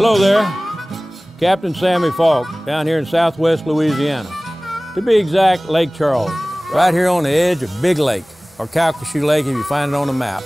Hello there, Captain Sammy Falk down here in southwest Louisiana. To be exact, Lake Charles, right here on the edge of Big Lake, or Calcasieu Lake if you find it on the map.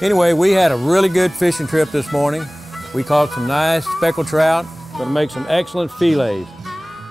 Anyway, we had a really good fishing trip this morning. We caught some nice speckled trout, gonna make some excellent fillets.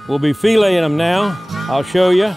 We'll be filleting them now. I'll show you.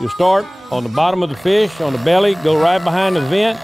You start on the bottom of the fish, on the belly, go right behind the vent,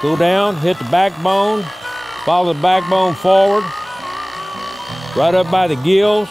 go down, hit the backbone, follow the backbone forward, right up by the gills,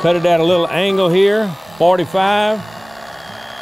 cut it at a little angle here, 45,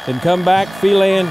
then come back filleting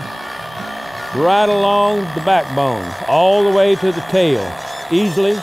right along the backbone, all the way to the tail, easily.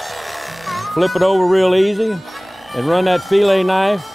Flip it over real easy and run that fillet knife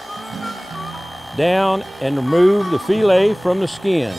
down and remove the fillet from the skin.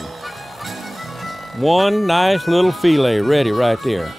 One nice little fillet ready right there.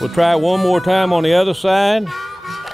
We'll try it one more time on the other side.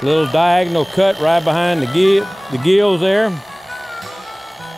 Little diagonal cut right behind the, gill, the gills there.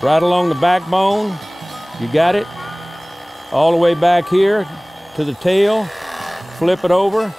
Right along the backbone. You got it. All the way back here to the tail. Flip it over.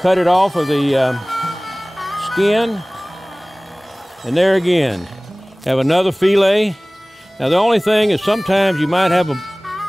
Cut it off of the uh, skin. And there again, have another fillet. Now the only thing is sometimes you might have a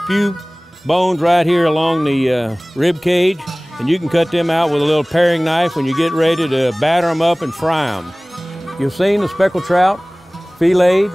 few bones right here along the uh, rib cage and you can cut them out with a little paring knife when you get ready to batter them up and fry them. You've seen the speckled trout filleted.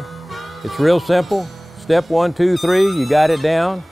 It's real simple. Step one, two, three, you got it down.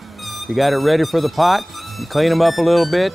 You got it ready for the pot. You clean them up a little bit,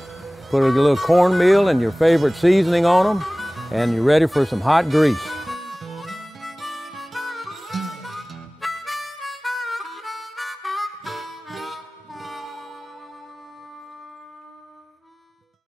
put a little cornmeal and your favorite seasoning on them, and you're ready for some hot grease.